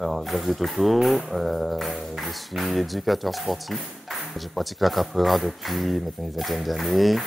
Alors, Toto, euh, je suis éducateur sportif. Je pratique la capoeira depuis maintenant une vingtaine d'années.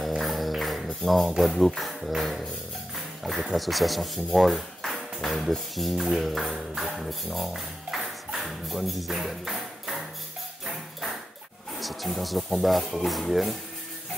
Euh, maintenant en Guadeloupe, euh, avec l'association Fimroll, euh, depuis, maintenant une bonne dizaine d'années. C'est une danse de combat afro-brésilienne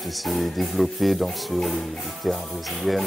qui s'est développée donc, sur les, terres brésiliennes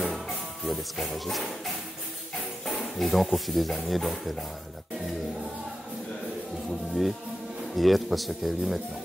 puis l'esclavagisme. Et donc au fil des années, donc, elle, a, pu euh, évoluer et être ce qu'elle est maintenant.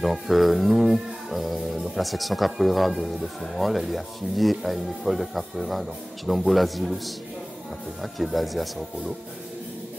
Donc euh, nous, euh, donc la section capoeira de, de elle est affiliée à une école de capoeira, donc Quilombo Lazilus Capoeira, qui est basée à Sao Paulo,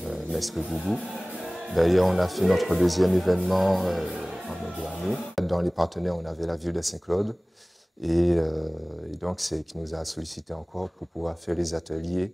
euh, Mestre Gougou. D'ailleurs, on a fait notre deuxième événement euh, en mai dernier. Dans les partenaires, on avait la ville de Saint-Claude. Et, et, donc, c'est qui nous a sollicité encore pour pouvoir faire les ateliers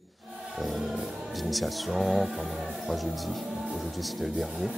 d'initiation pendant trois jeudis. Aujourd'hui, c'était le dernier.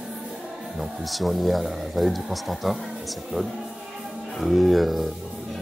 Donc ici, on est à la vallée du Constantin, à Saint-Claude. Et euh,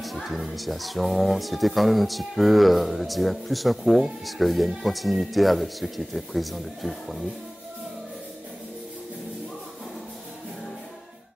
c'était une initiation. C'était quand même un petit peu, euh, je dirais, plus un cours, puisqu'il y a une continuité avec ceux qui étaient présents depuis le premier.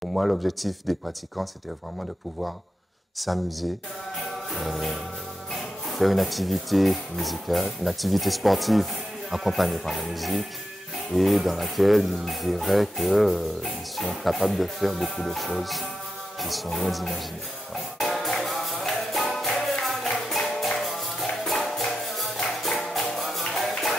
Pour moi, l'objectif des pratiquants, c'était vraiment de pouvoir s'amuser, euh, faire une activité musicale, une activité sportive accompagnée par la musique et dans laquelle ils verraient qu'ils euh, sont capables de faire beaucoup de choses qui sont loin d'imaginer.